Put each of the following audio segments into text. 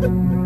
you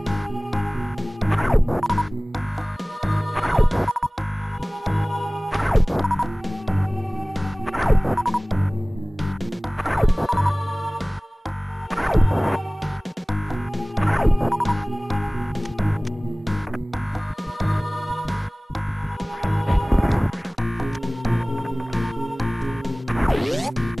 you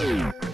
Música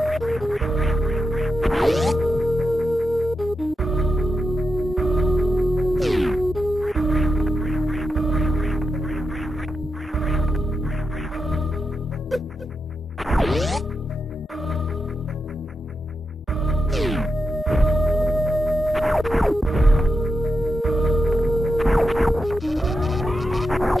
Thank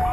you.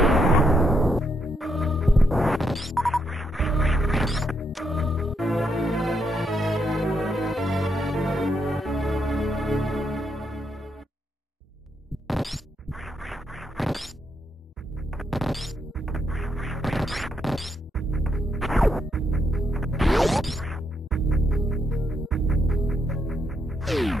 Yeah.